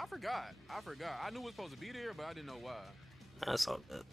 I forgot. I forgot. I knew it was supposed to be there, but I didn't know why. That's all uh, good.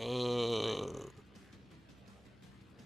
And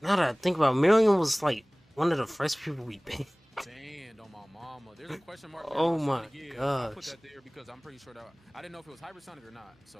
now that I think about it, Miriam was like one of the first people we picked. Damn, on my mama. There's a question mark. Oh my god! I put that there because I'm pretty sure that I didn't know if it was hypersonic or not. So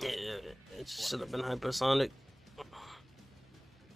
Yeah, it should have been hypersonic.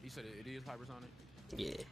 he said it, it is hypersonic. Yeah.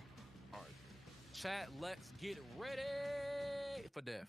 Chat, let's get ready for death.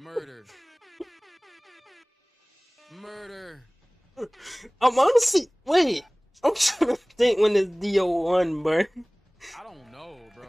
Murder. Murder. I'm honestly wait. I'm trying to think when this Dio won, bro. I don't know, bro.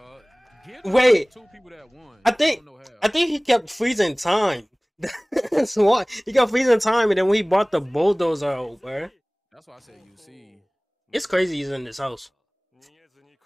Give Wait. two people that won. I think- how. I think he kept freezing time. That's why he kept freezing time, and then when he bought the bulldozer out, bro. That's why I said you see. It's crazy he's in this house.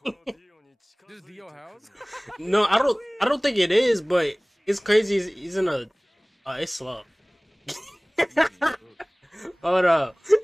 This Dio house. No, I don't. I don't think it is, but it's crazy. He's, he's in a. Uh, it's slow. Hold up.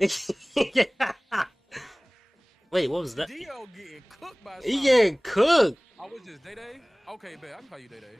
Wait, what was that? Dio getting cooked by. He getting cooked. I was just Day Day. Okay, bet I can call you Day Day.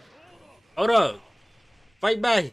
Hold up. Fight back.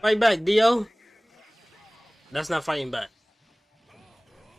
Fight back, Dio. That's not fighting back.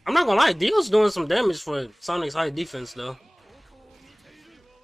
I'm not gonna lie, Dio's doing some damage for Sonic's high defense though.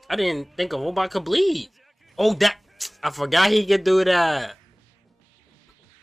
I didn't think a robot could bleed. Oh, that I forgot he could do that.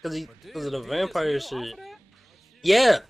Cause he, cause of the he just vampire shit. Yeah,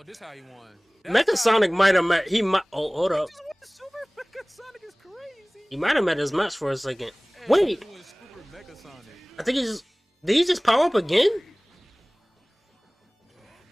Oh, this how he won. Mecha Sonic might have met. He might. Oh, hold up. Just Super Mecha Sonic is crazy. He might have met his match for a second. Wait. he doing Super Mecha Sonic. I think he's. Did he just power up again?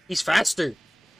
He's faster.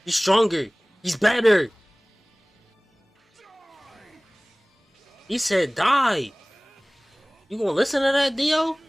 He's stronger. He's better. He said die. You gonna listen to that, Dio?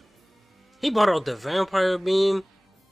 He brought out the vampire beam.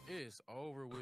It's over with.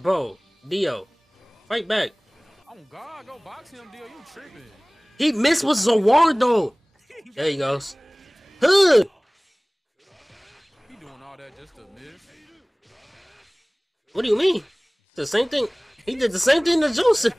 Bro, Dio, fight back. Oh God, go box him, Dio. You tripping? He missed with Zawardo. There he goes. Huh. He doing all that just to miss. What do you mean? The same thing. He did the same thing to Joseph.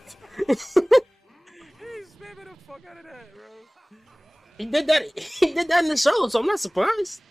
He's spamming the fuck out of that, bro. he did that. He did that in the show, so I'm not surprised.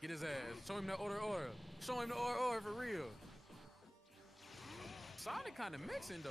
Get his ass. Show him the order, order. Show him the order, order for real. Sonic kind of mixing though.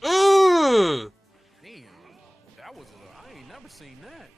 Mmm. Damn, that was a. I ain't never seen that.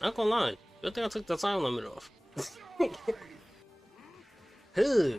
Not gonna lie. Good thing I took the time limit off. Huh.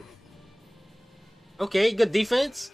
okay, good defense.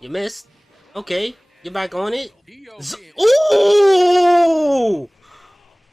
You missed. Okay, you're back on it. Z- Ooh!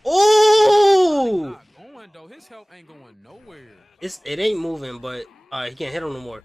Ooh! not going though. His health ain't going nowhere. It's it ain't moving, but uh, he can't hit him no more.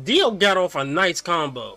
Dio got off a nice combo.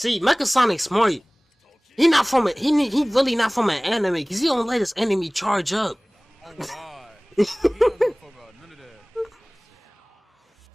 See, Mecha Sonic smart. He not from a he he really not from an anime because he don't let his enemy charge up. Oh God. he don't give a fuck about none of that.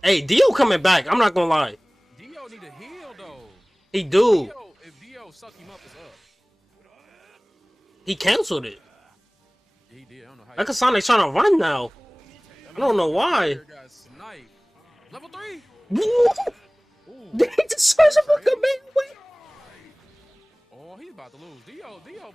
Hey, Dio coming back. I'm not gonna lie. Dio need to heal though. He do. Dio, if Dio suck him up, it's up. He canceled it. He did. I don't know how. Mecha trying to run now. I don't know why. Level three.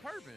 Perping.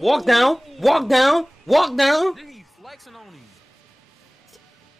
Walk down, walk down, walk down. Then he flexing on him.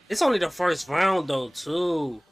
It's only the first round though, too.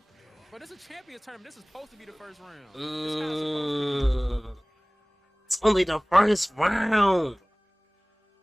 But this is a champions tournament. This is supposed to be the first round. It's kinda supposed to Mm, it's only the first round.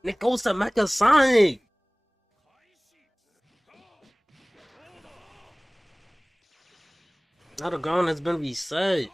And it goes to Mecha Sonic. Now the ground has been reset.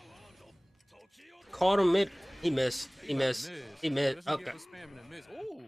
Caught him mid. He missed. He missed. He missed. This is Okay. getting for spamming and miss. Ooh.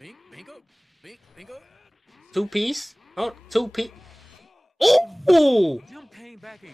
Bink, bink up. Bink, bink up. Two piece. Oh, two piece. Ooh! Jim came back and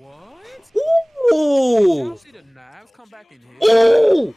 what? Ooh! See the knives come back and hit? Ooh!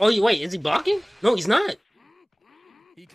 Oh, you wait. Is he blocking? No, he's not. He.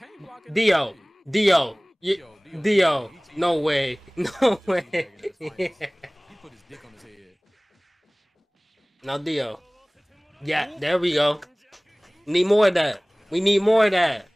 Dio. Dio. Dio, Dio, Dio. No way. No way. He now Dio. Yeah, there we go. Need more of that. We need more of that.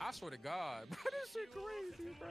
I swear to God, bro, this shit crazy, bro.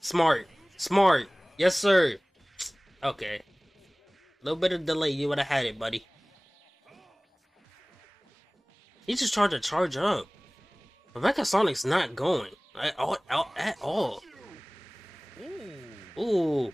Smart. Smart. Yes, sir. Okay. A little bit of delay, you would have had it, buddy. He just tried to charge up. Mecha Sonic's not going. At all. At all. Ooh.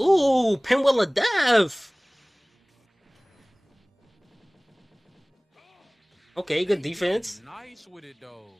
Ooh. Pinwheel of Death. Okay, good defense. Nice with it though.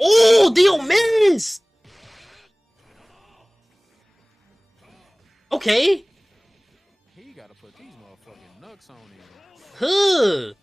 Oh, Dio missed. Okay. He gotta put these motherfucking nuts on him. Huh.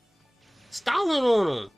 Stalling on him.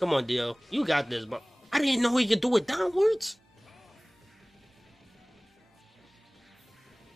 Come on, Dio. You got this, bro. I didn't know he could do it downwards.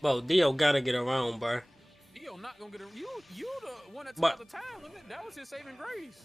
Bro, Dio gotta get around, bro. Dio not gonna get a you. You the one that took But- the time limit. That was his saving grace.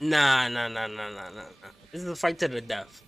Nah, nah, nah, nah, nah, nah, nah. This is a fight to the death.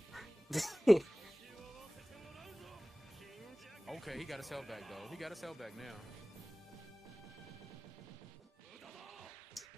Okay, he got his held back though. He got his held back now.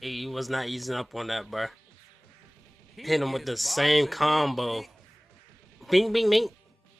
he was not easing up on that, bro. Hit him with the same combo. Bing, bing, bing.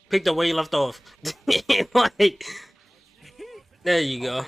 Picked up where he left off. like, there you go.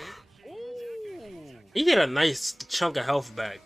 He get a nice chunk of health back.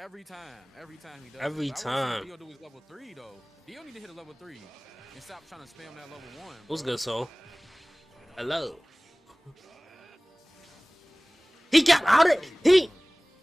Every time, every time he does. Every it. I would time. Dio do his level three though. Dio need to hit a level three and stop trying to spam that level one. What's good, soul? Hello. He got out of he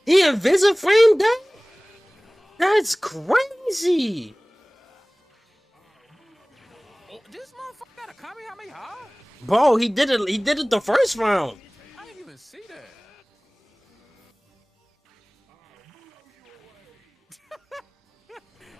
he invisiframed that. That's crazy. Oh, this motherfucker got a Kamehameha? Bro, he did it he did it the first round. I didn't even see that.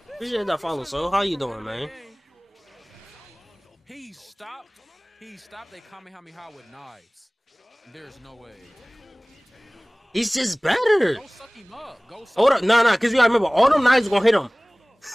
Appreciate that follow, so how you doing, man? He stopped. He stopped a Kamehameha with knives. There's no way. He's just better. Go suck him up. Go suck Hold up, nah, nah, cause you gotta remember all them knives gonna hit him.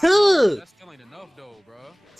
That still ain't enough though, bro.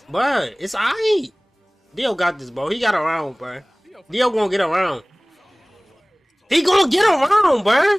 But it's alright. Dio got this, bro. He got around, bro. Dio, gonna get around. He gonna get around, bro.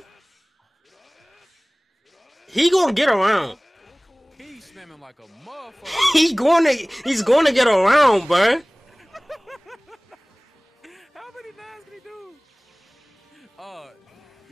He gonna get around. he's spamming like a motherfucker. He gonna he's gonna get around, bro. How many knives can he do? Uh,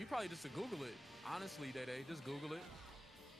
probably just to Google it. Honestly, Day Day, just Google it.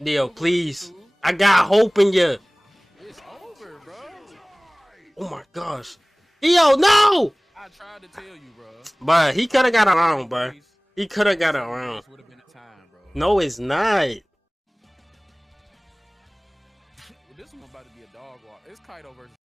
Dio, please. I got hope in you. It's over, bro. Oh my gosh. Dio, no! I tried to tell you, bro. But he could have got around, bro. He could have got around. Would have been a time, bro. No, it's not. This one about to be a dog walk. It's Kaido versus.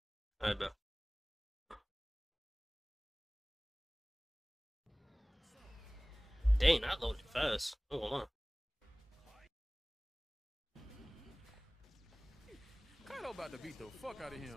I know. Dang, I loaded fast. Oh, hold on. Kaido about to beat the fuck out of him.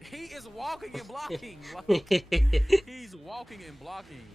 He is walking and blocking. like, he's walking and blocking.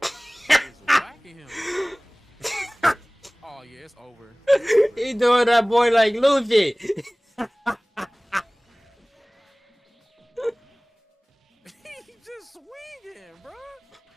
He's whacking him. Oh yeah, it's over. he doing that boy like Luffy.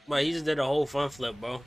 but he just did a whole front flip, bro.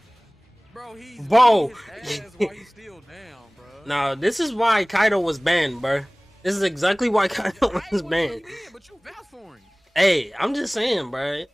Bro, he's Bro. his ass while he's still down, bro. Now, this is why Kaido was banned, bro. This is exactly why Kaido I was ain't want you banned. to but you vouch for him. Hey, I'm just saying, bro. This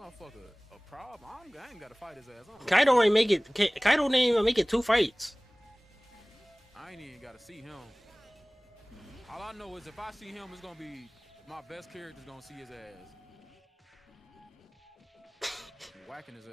motherfucker a problem. I'm, I ain't gotta fight his ass. I'm- Kaido ain't make it. Ka- Kaido didn't even make it two fights. I ain't even gotta see him. All I know is if I see him, it's gonna be my best character's gonna see his ass. Whacking his ass.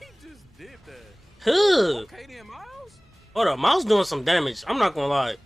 he just did that. Huh. Okay then, Miles. Hold up, Miles doing some damage. I'm not gonna lie.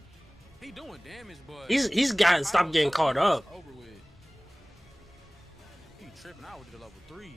He doing damage, but He's he's got to stop getting caught up. Over with. He tripping out with the level three.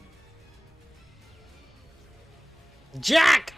Jack.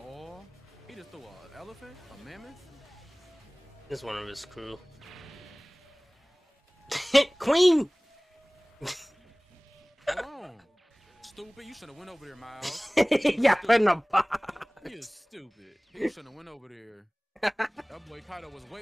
Or he just threw an elephant, a mammoth. This one of his crew. Queen. Hold on. Stupid. You should have went over there, Miles. yeah, put in the box. You stupid. You should have went over there. That boy Kaido was way.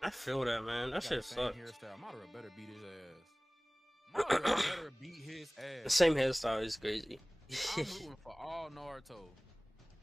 I feel that, man. That got shit the same sucks. Hairstyle. Madara better beat his ass. Madara better beat his ass. The same hairstyle is crazy. I'm rooting for all Naruto.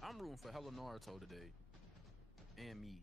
I'm rooting for hella Naruto today. And me.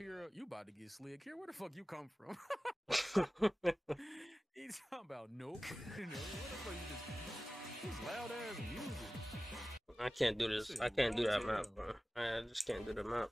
You about to get slid. Kira, where the fuck you come from? He's talking about nope. you know, what the fuck you just this loud ass music. I can't do this. I can't do that map, bro. I just can't do the map.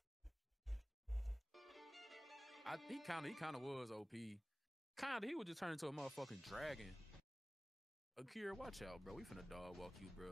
I he kinda he kinda was OP. Kinda he would just turn into a motherfucking dragon. Akira, watch out, bro. We finna dog walk you, bro.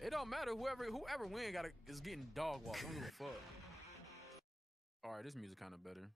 It don't matter whoever whoever win gotta is getting dog walked. I don't give a fuck. Alright, this music kinda better.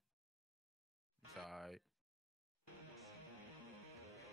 It's alright.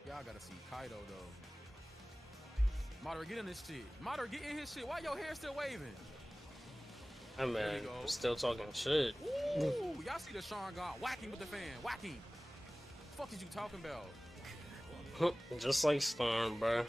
Y'all gotta see Kaido though. Madara, get in this shit. Madara, get in his shit. Why your hair still waving? That man go. still talking shit. Ooh, y'all see the Sean gone whacking with the fan, whacking. The Fuck is you talking about? just like Storm, bro.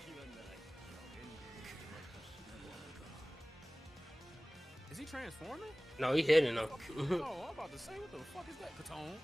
Is he transforming? No, he hitting him. oh, I'm about to say, what the fuck is that? Katone?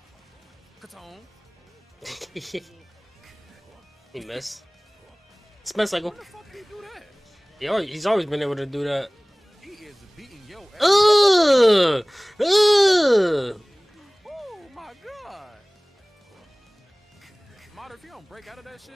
Katone? he missed. Smells like him. The fuck did he do that? He always, he's always been able to do that. He is beating yo ass. Ugh! Ugh! Oh my god. Mater, if you don't break out of that shit.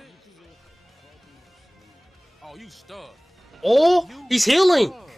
Oh, you stuck. Oh, You he's healing. stuck.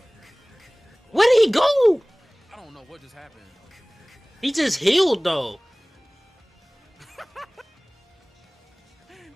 Where did he go? I don't know what just happened. He just healed though.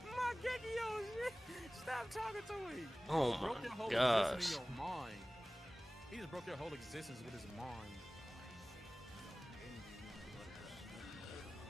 My Gekio. Stop talking to me. Oh broke my whole gosh. existence in your mind. He just broke your whole existence with his mind.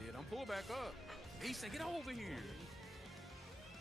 Yeah, don't pull back up. He said, get over here.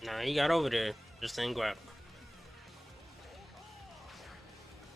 Nah, he got over there. Just ain't grab.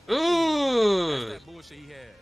Mmm. that bullshit he had.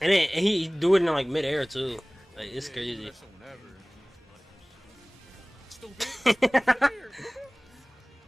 And then and he do it in like midair too. Like it's Yeah, he do crazy. that. Stupid.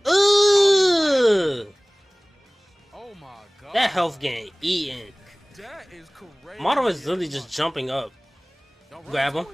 Over oh my god. That health gain eating. That is crazy. Model is literally just jumping up. Grab him.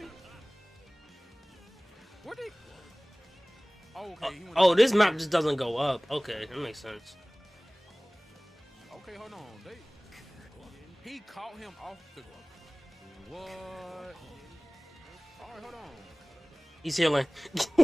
Where did? Oh, okay. he uh, went Oh, up. this map just doesn't go up. Okay, that makes sense. Okay, hold on. They he caught him off the what? All right, hold on. He's healing.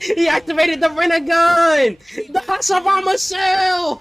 he activated the Rinnegan! The Hashirama Cell!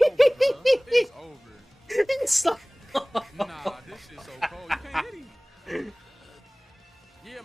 It's over. It's so- Nah, this shit's so cold.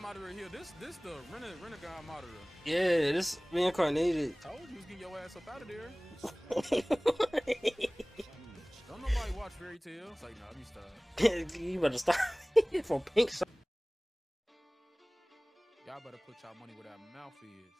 Yeah, here. This this the Rene Rinnegan Madara. yeah, this reincarnated. Told you, was getting your ass up out of there. Don't nobody watch Fairy Tail. It's like, nah, me stop. you better stop for pink. Y'all better put y'all money where that mouth is.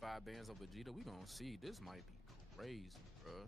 Five bands of Vegeta, we gonna see. This might be crazy, bruh.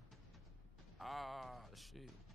Ah, shit.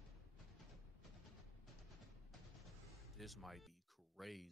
This might be crazy.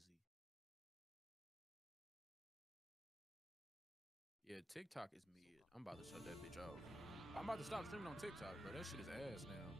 Yeah, TikTok is mid. I'm about to shut that bitch off. I'm about to stop streaming on TikTok, bro. That shit is ass now.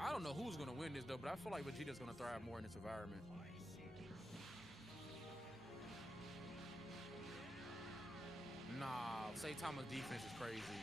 I don't know who's gonna win this though, but I feel like Vegeta's gonna thrive more in this environment. Nah, Saitama's defense is crazy.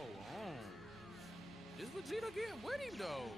Hold on. Is Vegeta getting with him though?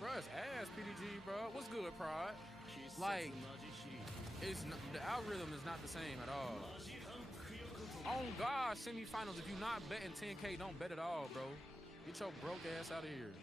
Bruh, it's ass PDG, bro. What's good, Prod? Like, it's n the algorithm is not the same at all. On God, semifinals. If you're not betting 10k, don't bet at all, bro. Get your broke ass out of here.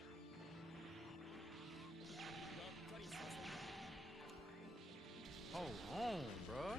Hold on, bro.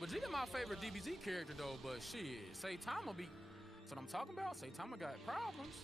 Vegeta my favorite DBZ character though, but shit, Saitama be. That's what I'm talking about. Saitama got problems.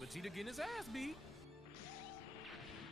Vegeta getting his ass beat.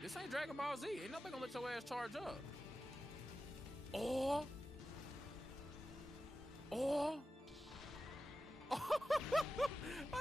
This ain't Dragon Ball Z. Ain't nobody gonna let your ass charge up. Or, or. I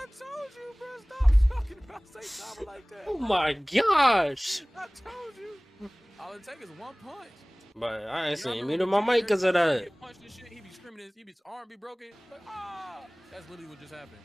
told you, bro. Stop talking about Saitama like that. Oh my gosh! I told you. All it takes is one punch. But I ain't seen me to my mic because of that. punched and shit, he be screaming, his, he be his arm be broken. Like, ah, that's literally what just happened.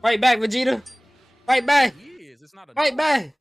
Fight back, Vegeta. Fight back. He is. It's not a. Fight back.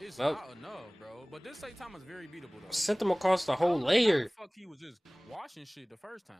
It's Well- not enough, bro. But this Saitama's very beatable though. Sent him across the whole layer. The fuck he was just washing shit the first time.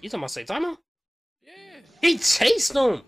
You talking about Saitama? Yeah. He chased him.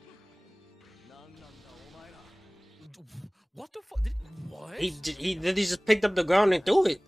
What the fuck? Did, what? He j- he then he just picked up the ground and threw it.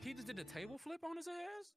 He just did a table flip on his ass?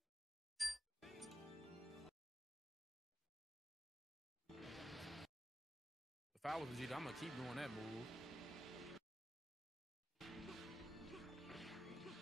If I was Vegeta, I'm gonna keep doing that move.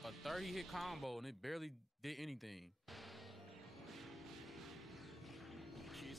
A 30 hit combo and it barely did anything.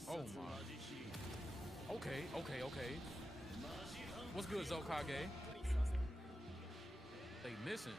Oh my. Okay, okay, okay. What's good, Zokage? They missing.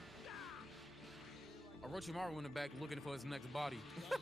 Orochimaru in the back looking for his next body.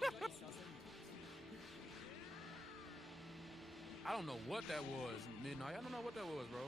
I don't know what that was, Midnight. I don't know what that was, bro.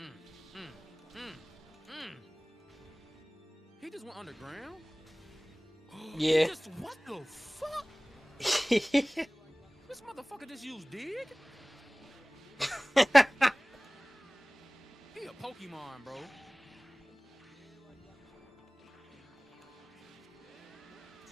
Mm, mm, mm, mm. He just went underground? Yeah. just- what the fuck? This motherfucker just used dig? He a Pokemon, bro.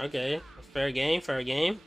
okay, fair game, fair game.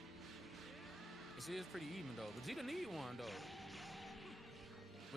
This is pretty even though. Vegeta need one though.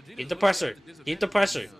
Vegeta Keep the pressure. at the Keep the disadvantage pressure.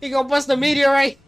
He gonna bust the meteorite.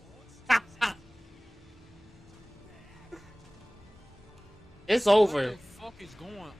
it's over. the fuck is going?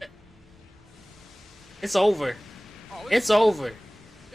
It's over. Oh, It's over.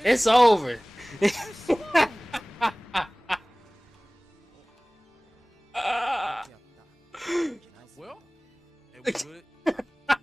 It's over. Well, it was good.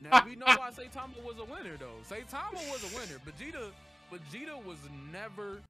now we know why Saitama was a winner though. Saitama was a winner. Vegeta, Vegeta was never.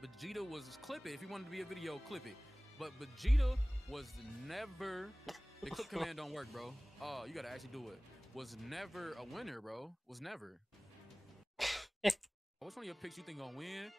Vegeta was clip it. If you wanted to be a video, clip it. But Vegeta was never. The clip command don't work, bro. Oh, you gotta actually do it. Was never a winner, bro. Was never. Which one of your picks you think gonna win?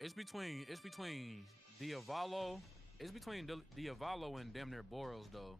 It's between it's between Diavolo. It's between Di- Diavolo and damn near Boros though.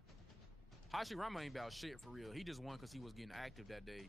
Hashirama ain't about shit for real. He just won because he was getting active that day.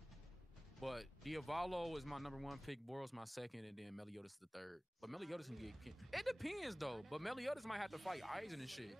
But Diavolo is my number one pick. Boros my second, and then Meliodas the third. But Meliodas can get. It depends though. But Meliodas might have to fight Aizen and shit.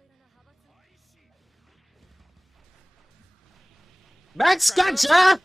Back scratcher.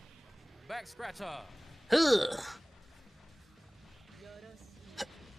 Back scratcher. Ugh.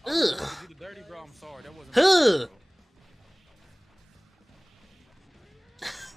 Oh, Ugh. Dirty, bro. I'm sorry. That wasn't. Huh.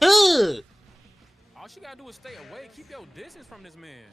Ugh. All she gotta do is stay away. Keep your distance from this man.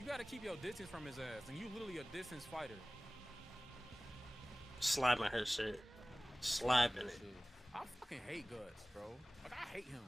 You gotta keep your distance from his ass, and you literally a distance fighter. Slapping her shit. Slapping it. I fucking hate Guts, bro. Like I hate him.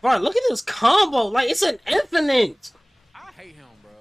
Bro, look at this combo. Like it's an infinite. I hate him, bro.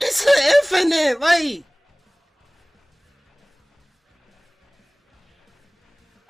It's an infinite. Like.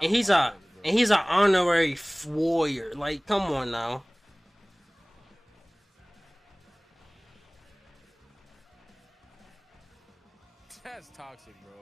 And he's a and he's an honorary warrior. Like, come on now. Toxic, bro.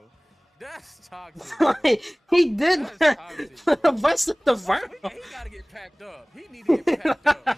That's toxic. He did that for the bro. rest of the He, he gotta get packed up. He need to get packed up, bro.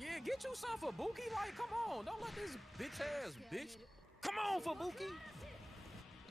Yeah, get you some Fubuki. Like, come on. Don't let this bitch ass bitch. Come on Fubuki.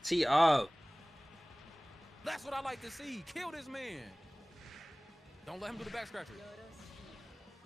T up. That's what I like to see. Kill this man. Don't let him do the back scratcher.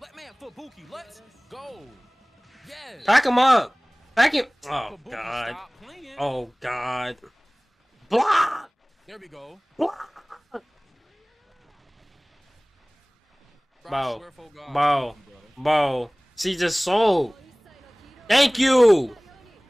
Let man Fubuki. Let's go. Yes. Back him up. Back him. Oh god. Oh god. Block. There we go. Block. Bro, swear for God, bro, bro. bro. She just sold. Thank you.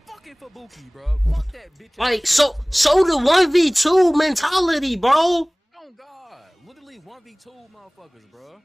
Fucking Fubuki, bro. Fuck that bitch. Like so, bitch, so the one v two mentality, bro. Oh God, literally one v two motherfuckers, bro.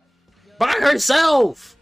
By herself.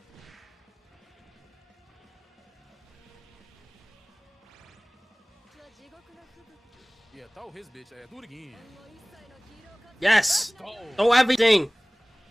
Yes. Throw everything.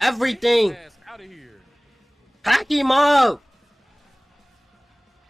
Everything. Ass out of here. Pack him up.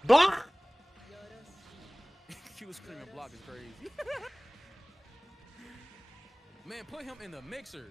Block. he was screaming block is crazy. Man, put him in the mixer.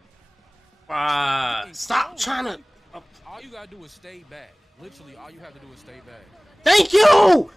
Ah, stop trying to. All you gotta do is stay back. Literally, all you have to do is stay back. Thank you.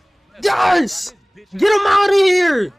Yes. got his bitch Get him out of here.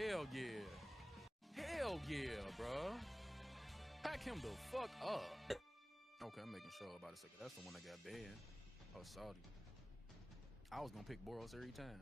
Hell yeah. Hell yeah, bro. Pack him the fuck up. Okay, I'm making sure about a second. That's the one that got banned. Oh, Saudi. I was gonna pick Boros every time.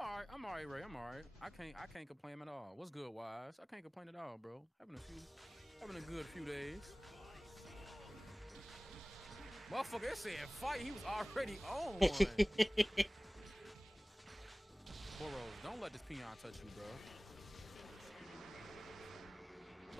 Alright, I'm alright, Ray. I'm alright. I can't I can't complain at all. What's good, Wise? I can't complain at all, bro. Having a few having a good few days. Motherfucker, it said fight. He was already on don't let this peon touch you, bro.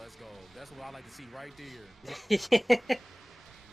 Let's go. That's what I like to see right there.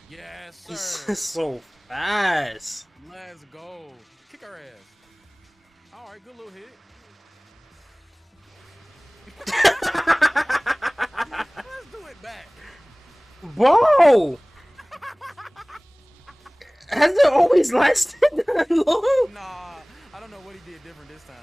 Yes, He's sir. so fast. Let's go. Kick her ass. All right, good little hit. Let's do it back. Bro! Has it always lasted that long? Nah, different this time.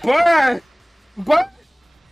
Bruh! Bruh!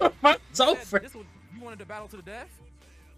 It's over. This one, you wanted to battle to the death?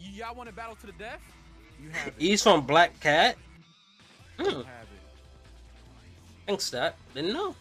Y- Y'all wanted battle to the death? You have it. He's from Black Cat? You have it. thanks that. Didn't know.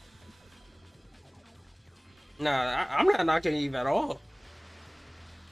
Nah, I, I'm not knocking Eve at all.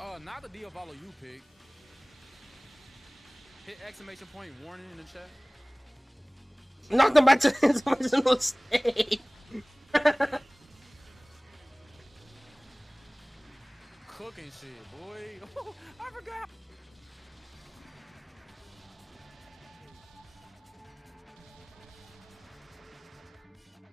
Uh, not the Diavolo you pick. Hit exclamation point warning in the chat. Knock him back to his original state. Cooking shit, boy. I forgot.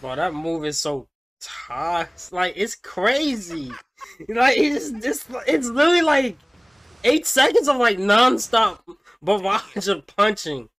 Bro, that move is so tough. Like, it's crazy. like, it's just, it's literally like eight seconds of like non-stop barrage of punching.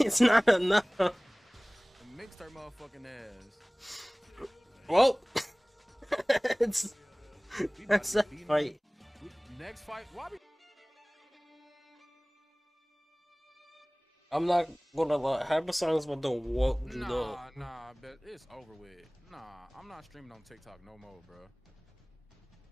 It's not enough. Mixed our motherfucking ass. Well, it's that's that fight. Next fight. I'm not gonna lie. Hypersonics about to walk you Nah, though. nah, but it's over with. Nah, I'm not streaming on TikTok no more, bro.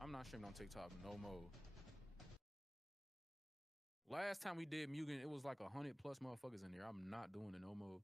I'm not streaming on TikTok no more. Last time we did Mugen, it was like a hundred plus motherfuckers in there. I'm not doing it no more.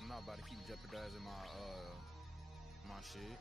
I'm not about to keep jeopardizing my uh my shit.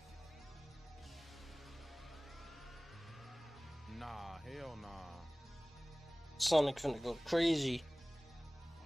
Nah, hell nah. Sonic finna go crazy.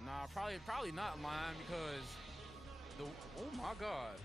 Nah, probably probably not mine because the oh my god.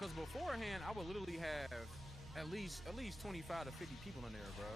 Cause beforehand I would literally have at least at least 25 to 50 people in there, bro.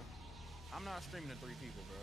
I'm not streaming to three people, bro.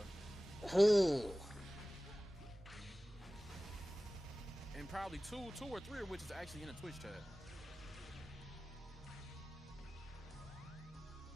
Ooh. And probably two two or three of which is actually in a Twitch tab.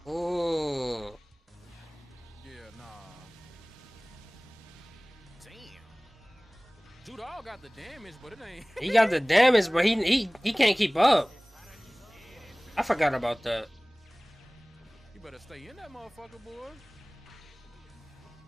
Ooh. Dude, all got the damage, but it ain't. He got the damage, but he he he can't keep up. I forgot about that. you better stay in that motherfucker, boy.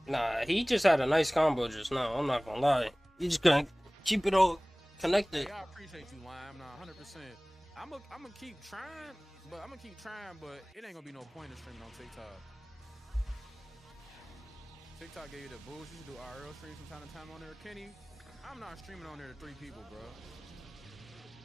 Nah, he just had a nice combo just now. I'm not gonna lie. He just gonna keep it all connected. Hey, I appreciate you, Lime. Nah, hundred percent. I'm gonna I'm gonna keep trying, but I'm gonna keep trying, but it ain't gonna be no point in streaming on TikTok. TikTok gave you the boost. You should do IRL streams from time to time on there. Kenny, I'm not streaming on there to three people, bro.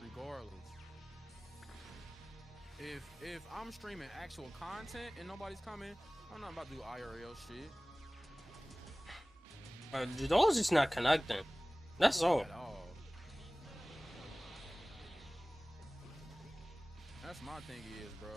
Regardless. If if I'm streaming actual content and nobody's coming, I'm not about to do IRL shit. Uh, those just not connecting. That's all. At all. That's my thing is, bro.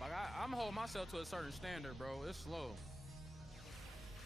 Like I, I'm holding myself to a certain standard, bro. It's slow.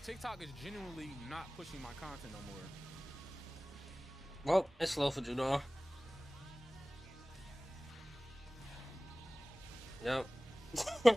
TikTok is genuinely not pushing my content no more. Well, it's slow for Judo. Yep. yep.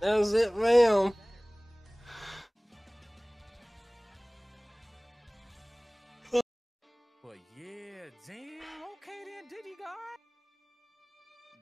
That's it, ma'am. But yeah, damn. Okay then, DigiGod.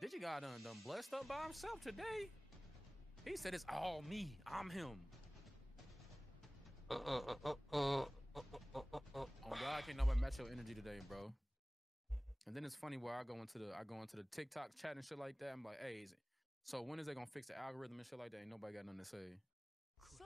DigiGod done done blessed up by himself today. He said it's all me. I'm him. Uh, uh, uh, uh, uh, uh, uh, uh. uh, uh. Oh God, I can't nobody match your energy today, bro. And then it's funny where I go into the I go into the TikTok chat and shit like that. I'm like, hey, is it, so when is they gonna fix the algorithm and shit like that? Ain't nobody got nothing to say. So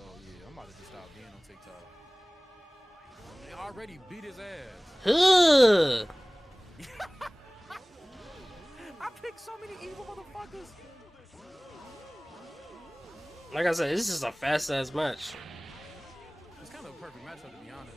oh, yeah, I'm about to just stop being on TikTok. They already beat his ass. I picked so many evil motherfuckers. Like I said, this is a fast ass match. It's kind of a perfect matchup to be honest.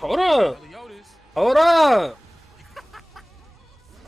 Hold up. Hold up.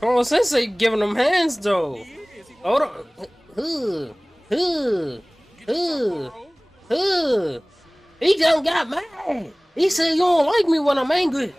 Koro Sensei giving them hands though. He is. He Hold up. Huh. Huh. Huh. Huh. He done got mad. He said you don't like me when I'm angry.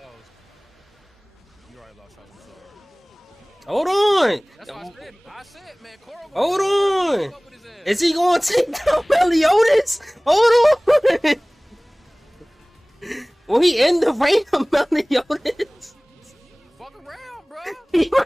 Hold on. That's what I said. I said, man, Koro Hold on. fuck with his ass. Is he going to take down Meliodas? Hold on. Will he end the reign of Meliodas? Fuck around, bro. He Koro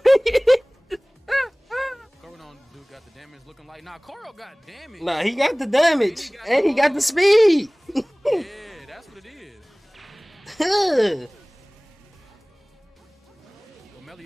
don't do got the damage looking like. Nah, Koro got damage. nah, he got the damage and he got the speed. Yeah, that's what it is.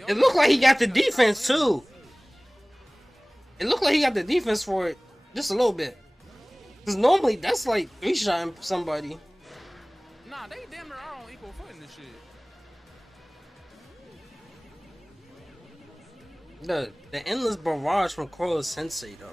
It looked like he got the defense too. It looked like he got the defense for it just a little bit. Cause normally that's like three shotting somebody. Nah, they damn near are on equal footing this shit. The the endless barrage from Koro Sensei though.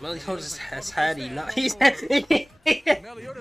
Meliodas has had enough. He's Meliodas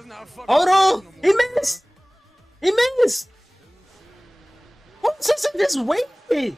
not fucking. Hold on! no He missed! He missed! Who's this in this waiting?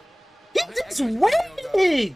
Get this waiting!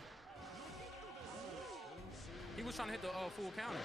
He was trying to hit the uh, full counter.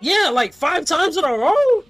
Yeah, like five times in a row.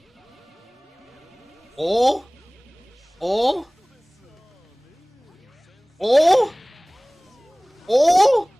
Oh, oh, oh, oh,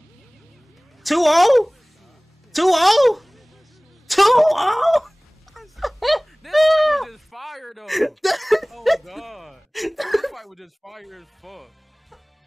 2 0, 2 0, 2 0 was just fire though. Oh god. This fight was just fire as fuck.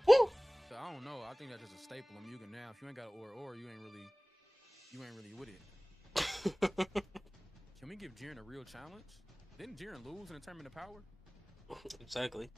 So I don't know. I think that's just a staple of Mugen now. If you ain't got an or or, you ain't really, you ain't really with it. Can we give Jiren a real challenge? Didn't Jiren lose in the tournament of power? exactly.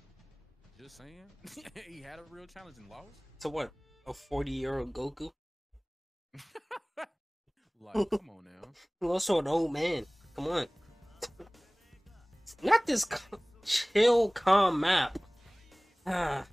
Just saying. he had a real challenge and lost. So what? A forty-year-old Goku? Like, come on now. He Also an old man. Come on. Not this chill, calm map. Ah,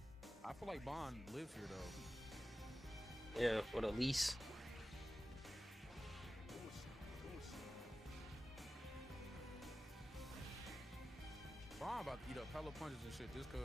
I feel like Bond lives here though. yeah, for the least. Bond about to eat up hella punches and shit just cause.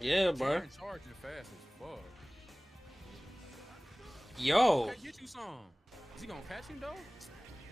Yeah, bro. Charging fast as fuck. Yo, get you some. Is he gonna catch him though?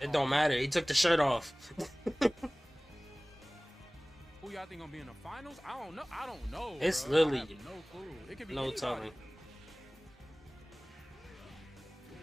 It don't matter. He took the shirt off. Who y'all think gonna be in the finals? I don't know. I don't know. It's bro. literally no clue. It could be no telling.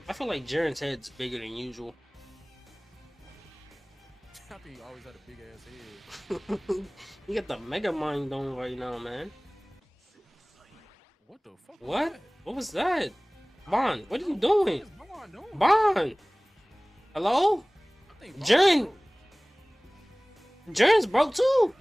I feel like Jiren's head's bigger than usual. I think he always had a big ass head. you got the mega mind on right now, man. What the fuck? What? that? What was that? Bond, what are you doing? Bond doing? Bond! Hello? Bond Jiren- broke. Too.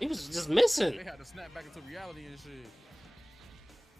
He was just missing. They had to snap back into reality and shit.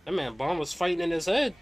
That man Bond was fighting in his head.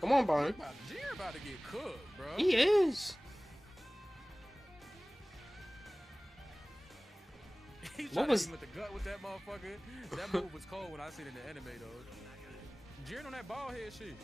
Come on, Bond. About, Jiren about to get cooked, bro. He is. he What was- to hit him with the gut with that motherfucker. That move was cold when I seen it in the anime though. Jiren on that ball head shit.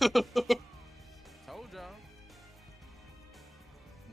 Told y'all.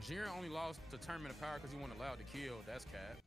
Jiren only lost to Tournament of Power because he wasn't allowed to kill. That's cat.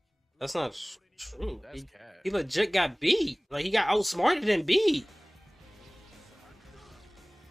That's not true. That's He, he legit got beat. Like he got outsmarted and beat.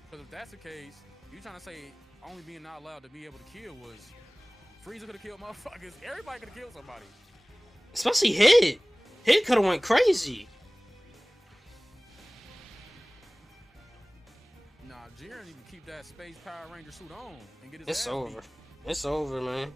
Because if that's the case, you trying to say only being not allowed to be able to kill was Frieza could have killed motherfuckers. Everybody could have killed somebody. Especially Hit. Hit could have went crazy. Jiren even keep that Space Power Ranger suit on and get his It's over. beat. It's over, man.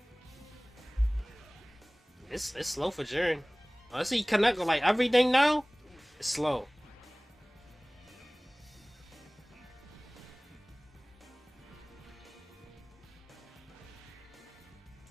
It's it's slow for Jiren. I see connect like everything now. It's slow.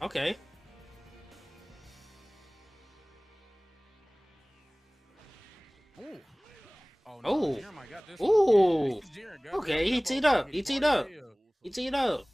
Okay. Ooh. Oh, no, Oh. This Ooh. One. Yeah, Jiren got Okay, he motherfucker teed up. He teed up. He teed up.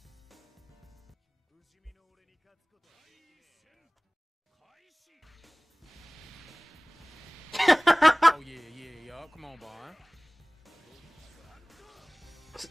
Oh yeah, yeah, yup. Come on, Bond.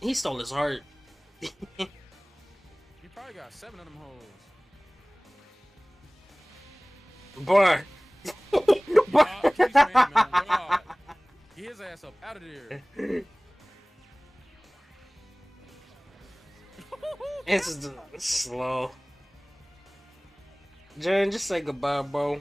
he stole his heart. You probably got seven of them hoes. Boy. Keep spamming, man. God. Get his ass up out of there. It's slow. Jiren, just say goodbye, bro.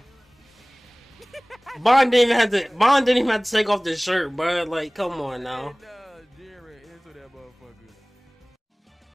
Bond didn't even have to. Bond didn't even have to take off the shirt, bro. Like, come on now.